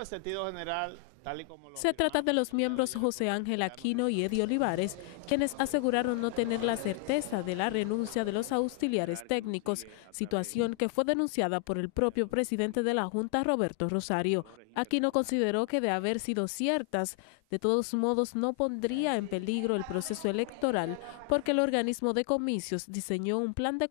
En sentido general, tal y como lo Se trata de los miembros José Ángel Aquino y Eddie Olivares, quienes aseguraron no tener la certeza de la renuncia de los auxiliares técnicos, situación que fue denunciada por el propio presidente de la Junta, Roberto Rosario. Aquino consideró que de haber sido ciertas, de todos modos no pondría en peligro el proceso electoral porque el organismo de comicios diseñó un plan de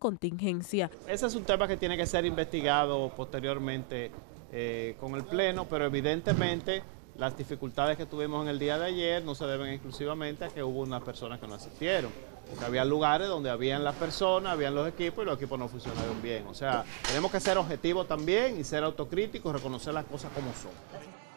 contingencia. Ese es un tema que tiene que ser investigado posteriormente eh, con el Pleno, pero evidentemente las dificultades que tuvimos en el día de ayer no se deben exclusivamente a que hubo unas personas que no asistieron. Porque había lugares donde habían las personas, habían los equipos y los equipos no funcionaron bien. O sea, tenemos que ser objetivos también y ser autocríticos, reconocer las cosas como son.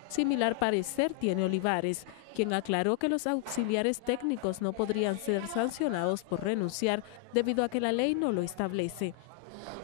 Similar parecer tiene Olivares, quien aclaró que los auxiliares técnicos no podrían ser sancionados por renunciar debido a que la ley no lo establece.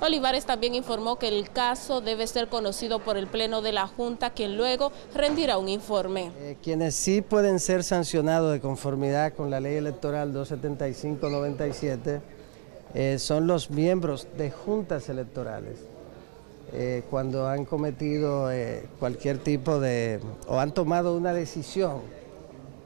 Olivares también informó que el caso debe ser conocido por el Pleno de la Junta, quien luego rendirá un informe. Eh, quienes sí pueden ser sancionados de conformidad con la ley electoral 275-97 eh, son los miembros de juntas electorales. Eh, cuando han cometido cualquier tipo de, o han tomado una decisión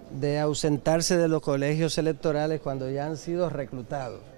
de ausentarse de los colegios electorales cuando ya han sido reclutados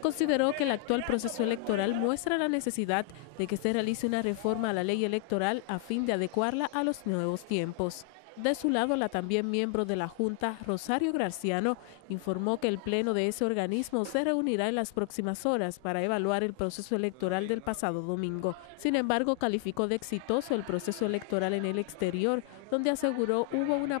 consideró que el actual proceso electoral muestra la necesidad de que se realice una reforma a la ley electoral a fin de adecuarla a los nuevos tiempos. De su lado, la también miembro de la Junta, Rosario Graciano, informó que el pleno de ese organismo se reunirá en las próximas horas para evaluar el proceso electoral del pasado domingo. Sin embargo, calificó de exitoso el proceso electoral en el exterior, donde aseguró hubo una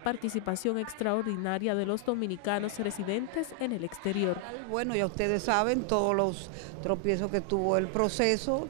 participación extraordinaria de los dominicanos residentes en el exterior. Bueno, ya ustedes saben todos los tropiezos que tuvo el proceso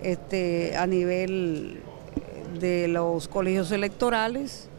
este, a nivel de los colegios electorales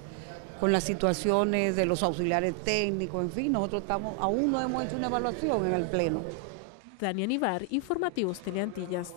con las situaciones de los auxiliares técnicos, en fin, nosotros estamos, aún no hemos hecho una evaluación en el Pleno. Daniel Ibar, Informativos Teleantillas.